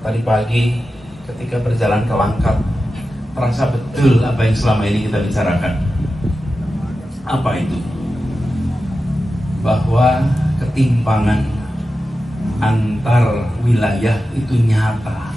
Tadi pagi ketika berjalan ke Langkat terasa betul apa yang selama ini kita bicarakan. Apa itu? Bahwa ketimpangan antar wilayah itu nyata.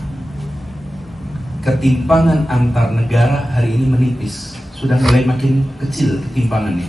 Ketimpangan antar negara hari ini menipis, sudah mulai makin kecil ketimpangannya.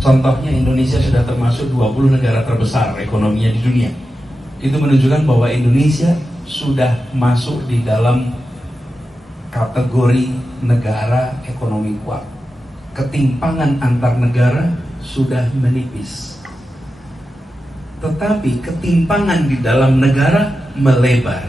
Contohnya Indonesia sudah termasuk 20 negara terbesar ekonominya di dunia. Itu menunjukkan bahwa Indonesia sudah masuk di dalam kategori negara ekonomi kuat. Ketimpangan antar negara sudah menipis. Tetapi ketimpangan di dalam negara melebar.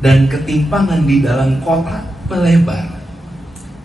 Dan ketimpangan di dalam kota melebar.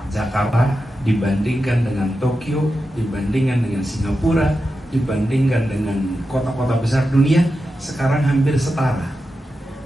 Jakarta dibandingkan dengan Tokyo, dibandingkan dengan Singapura, dibandingkan dengan kota-kota besar dunia sekarang hampir setara.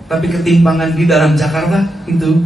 Tapi ketimpangan di dalam Jakarta itu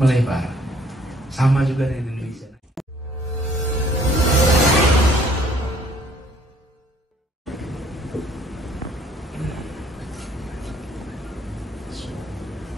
melebar. Sama juga dengan Indonesia.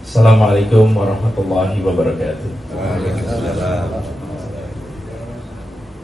Assalamualaikum warahmatullahi wabarakatuh.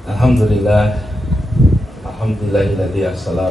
Alhamdulillah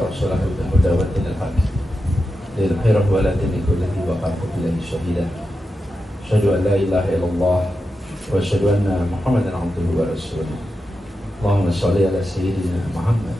rasulahu bil huda wa dinil haq wa qad billahi shahida. Asyhadu an la ilaha illallah wa asyhadu anna Muhammadan abduhu wa rasuluh Allahumma shalli ala sayyidina Muhammad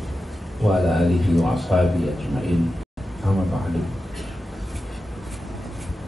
wa ala alihi wa ashabihi ajma'in. Amma ba'du.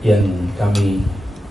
Yang kami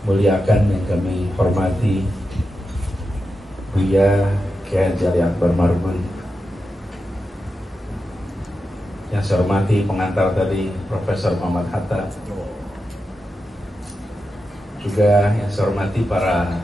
muliakan, yang kami hormati Buya Kiai Jali Akbar yang saya hormati pengantar tadi Profesor Muhammad Hatta juga yang saya hormati para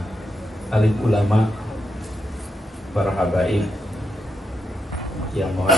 alim ulama para habaib yang mohon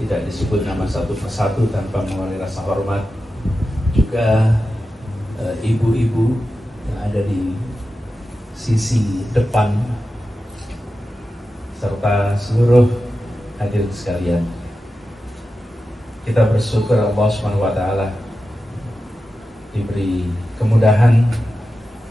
tidak disebut nama satu persatu tanpa mengurangi rasa hormat juga ibu-ibu yang ada di sisi depan serta seluruh hadirin sekalian. Kita bersyukur Allah Subhanahu wa taala diberi kemudahan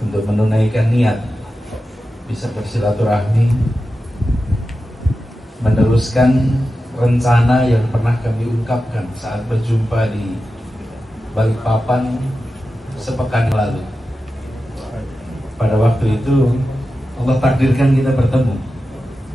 untuk menunaikan niat bisa bersilaturahmi meneruskan rencana yang pernah kami ungkapkan saat berjumpa di Balikpapan sepekan lalu. Pada waktu itu Allah takdirkan kita bertemu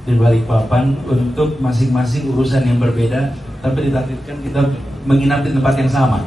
di Balikpapan untuk masing-masing urusan yang berbeda tapi ditakdirkan kita menginap di tempat yang sama.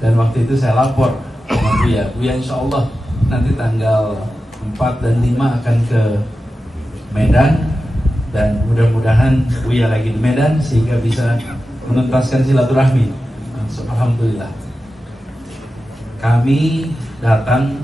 Dan waktu itu saya lapor sama Buya. Buya insya Allah nanti tanggal 4 dan 5 akan ke Medan. Dan mudah-mudahan Buya lagi di Medan sehingga bisa menuntaskan silaturahmi. Alhamdulillah. Kami datang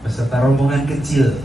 beserta rombongan kecil.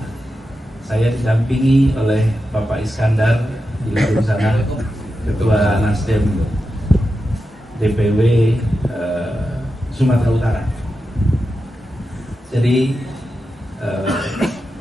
Saya didampingi oleh Bapak Iskandar di ujung sana, Ketua Nasdem DPW uh, Sumatera Utara. Jadi uh,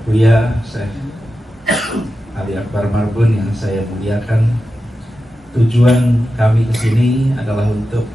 Buya Syekh Ali Akbar Marbun yang saya muliakan, tujuan kami ke sini adalah untuk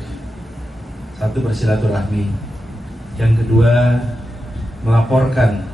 satu bersilaturahmi, yang kedua melaporkan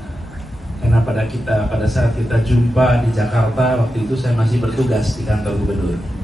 karena pada kita pada saat kita jumpa di Jakarta waktu itu saya masih bertugas di kantor gubernur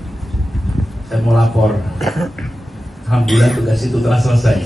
saya mau lapor. Alhamdulillah tugas itu telah selesai.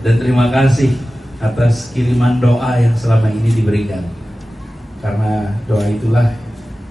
Dan terima kasih atas kiriman doa yang selama ini diberikan. Karena doa itulah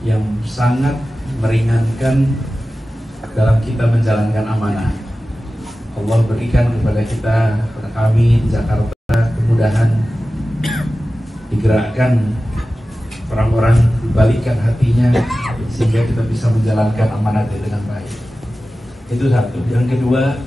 yang sangat meringankan dalam kita menjalankan amanah. Allah berikan kepada kita kepada kami di Jakarta kemudahan digerakkan orang-orang dibalikkan hatinya sehingga kita bisa menjalankan amanat itu dengan. Itu satu. Yang kedua,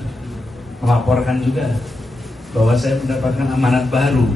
melaporkan juga bahwa saya mendapatkan amanat baru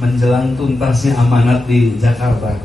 menjelang tuntasnya amanat di Jakarta.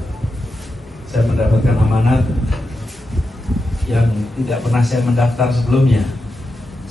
Saya mendapatkan amanat yang tidak pernah saya mendaftar sebelumnya.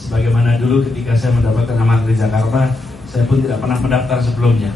Sebagaimana dulu ketika saya mendapatkan amanat di Jakarta, saya pun tidak pernah mendaftar sebelumnya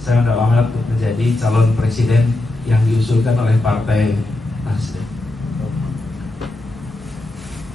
saya mendapat amanat untuk menjadi calon presiden yang diusulkan oleh Partai Nasdem.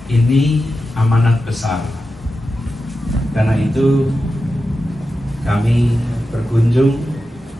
Ini amanat besar. Karena itu kami berkunjung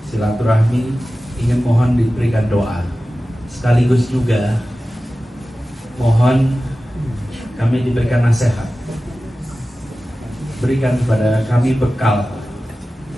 silaturahmi ingin mohon diberikan doa. Sekaligus juga mohon kami diberikan nasihat. Berikan kepada kami bekal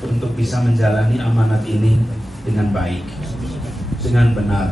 untuk bisa menjalani amanat ini dengan baik, dengan benar.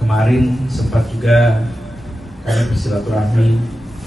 Kemarin sempat juga kami bersilaturahmi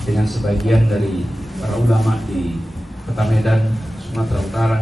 dengan sebagian dari para ulama di Kota Medan, Sumatera Utara.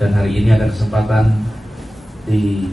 Dan hari ini ada kesempatan di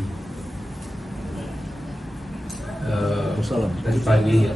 uh, tadi pagi ya,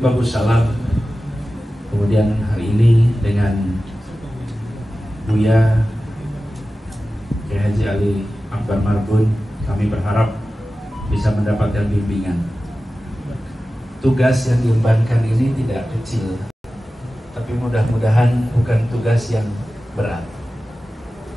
Bagus Salam. Kemudian hari ini dengan Buya Kiai Haji Ali Akbar Marbun, kami berharap bisa mendapatkan bimbingan tugas yang diembankan ini tidak kecil tapi mudah-mudahan bukan tugas yang berat.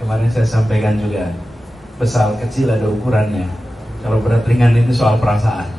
Kemarin saya sampaikan juga besar kecil ada ukurannya. Kalau berat ringan itu soal perasaan.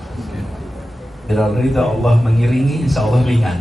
Bila ridha Allah mengiringi insya Allah ringan.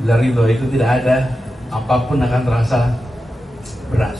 Bila ridho itu tidak ada apa pun akan terasa berat.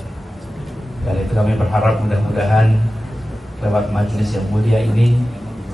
Dan itu kami berharap mudah-mudahan lewat majelis yang mulia ini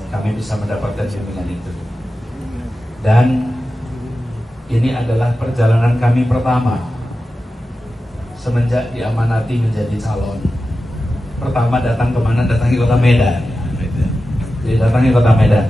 kami bisa mendapatkan bimbingan itu dan ini adalah perjalanan kami pertama semenjak diamanati menjadi calon. Pertama datang ke mana? Datang ke kota Medan. Jadi datang ke kota Medan.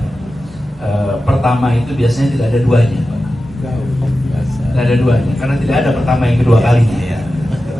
E, pertama itu biasanya tidak ada duanya, Tidak ada duanya, karena tidak ada pertama yang kedua kalinya. Ya.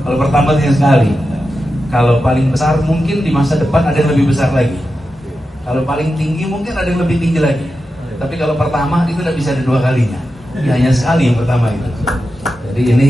Kalau pertama tidak sekali. Kalau paling besar mungkin di masa depan ada yang lebih besar lagi. Kalau paling tinggi mungkin ada yang lebih tinggi lagi. Tapi kalau pertama itu tidak bisa ada dua kalinya. Ya, hanya sekali yang pertama itu. Jadi ini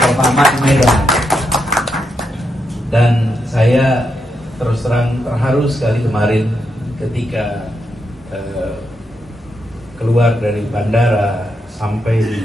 pertama di Medan. Dan saya terus terang terharu sekali kemarin ketika uh, keluar dari bandara sampai di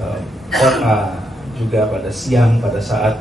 uh, kota juga pada siang pada saat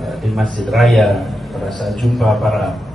uh, di Masjid Raya pada saat jumpa para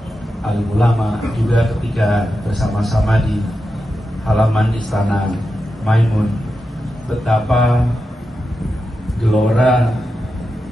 alim ulama juga ketika bersama-sama di halaman istana Maimun betapa gelora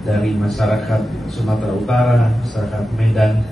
dari masyarakat Sumatera Utara, masyarakat Medan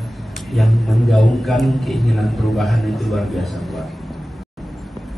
yang menggaungkan keinginan perubahan itu luar biasa kuat.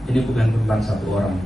Ini bukan tentang satu orang,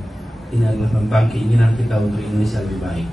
ini adalah tentang keinginan kita untuk Indonesia lebih baik.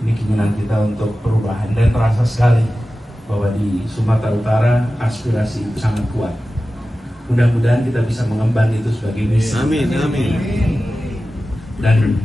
Ini keinginan kita untuk perubahan dan terasa sekali bahwa di Sumatera Utara aspirasi itu sangat kuat. Mudah-mudahan kita bisa mengemban itu sebagai misi. Amin, amin. Dan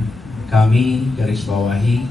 kami garis bawahi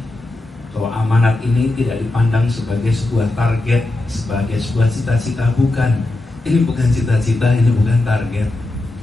bahwa amanat ini tidak dipandang sebagai sebuah target, sebagai sebuah cita-cita bukan. Ini bukan cita-cita, ini bukan target.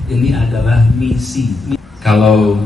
Ini adalah misi. Kalau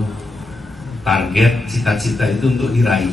target, cita-cita itu untuk diraih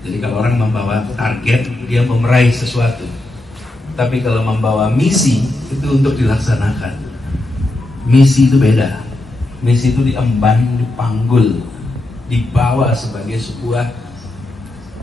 jadi kalau orang membawa target, dia memeraih sesuatu. Tapi kalau membawa misi, itu untuk dilaksanakan. Misi itu beda. Misi itu diemban, dipanggul, dibawa sebagai sebuah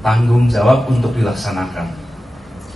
tanggung jawab untuk dilaksanakan.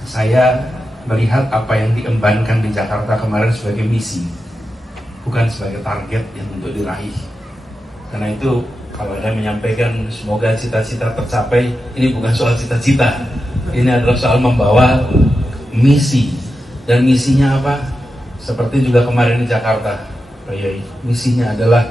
Saya melihat apa yang diembankan di Jakarta kemarin sebagai misi, bukan sebagai target yang untuk diraih. Karena itu kalau saya menyampaikan semoga cita-cita tercapai, ini bukan soal cita-cita. Ini adalah soal membawa misi. Dan misinya apa? Seperti juga kemarin di Jakarta, Yai. Misinya adalah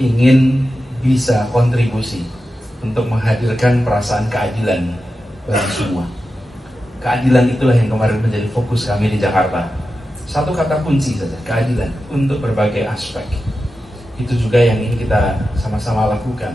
ingin bisa kontribusi untuk menghadirkan perasaan keadilan bagi semua. Keadilan itulah yang kemarin menjadi fokus kami di Jakarta. Satu kata kunci saja, keadilan untuk berbagai aspek itu juga yang ingin kita sama-sama lakukan.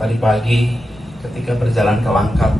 Tadi pagi ketika berjalan ke Langkat,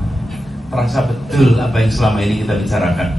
terasa betul apa yang selama ini kita bicarakan.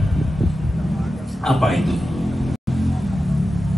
Apa itu?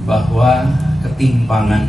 Bahwa ketimpangan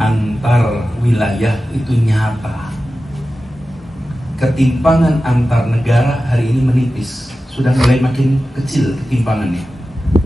antar wilayah itu nyata. Ketimpangan antar negara hari ini menipis, sudah mulai makin kecil ketimpangannya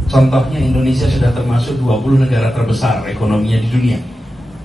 Contohnya Indonesia sudah termasuk 20 negara terbesar ekonominya di dunia.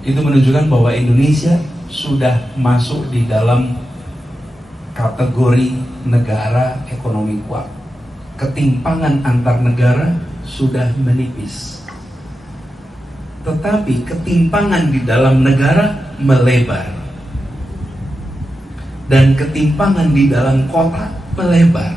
Itu menunjukkan bahwa Indonesia sudah masuk di dalam kategori negara ekonomi kuat. Ketimpangan antar negara sudah menipis. Tetapi ketimpangan di dalam negara melebar. dan ketimpangan di dalam kota melebar.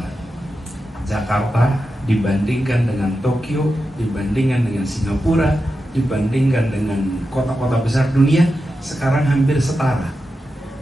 Jakarta dibandingkan dengan Tokyo, dibandingkan dengan Singapura, dibandingkan dengan kota-kota besar dunia sekarang hampir setara.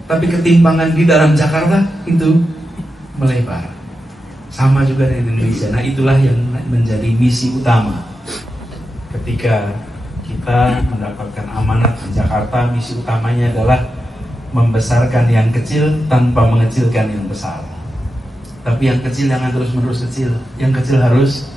Tapi ketimpangan di dalam Jakarta itu melebar. Sama juga dengan Indonesia. Nah itulah yang menjadi misi utama. Ketika kita mendapatkan amanat di Jakarta, misi utamanya adalah membesarkan yang kecil tanpa mengecilkan yang besar. Tapi yang kecil jangan terus-menerus kecil, yang kecil harus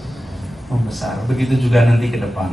membesar. Begitu juga nanti ke depan.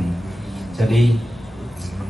Jadi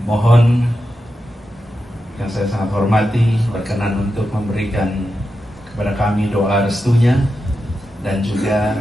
mohon yang saya sangat hormati berkenan untuk memberikan kepada kami doa restunya dan juga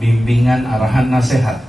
bimbingan arahan nasihat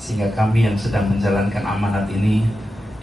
sehingga kami yang sedang menjalankan amanat ini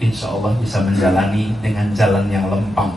insya Allah bisa menjalani dengan jalan yang lempang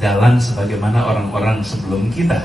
jalan sebagaimana orang-orang sebelum kita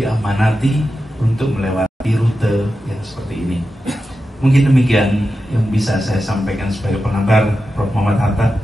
diamanati untuk melewati rute yang seperti ini. Mungkin demikian yang bisa saya sampaikan sebagai pengantar Prof. Muhammad Hatta.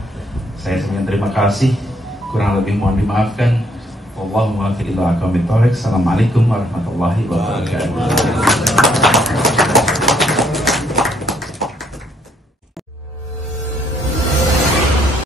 Saya sebenarnya terima kasih. Kurang lebih mohon dimaafkan. Assalamualaikum warahmatullahi wabarakatuh.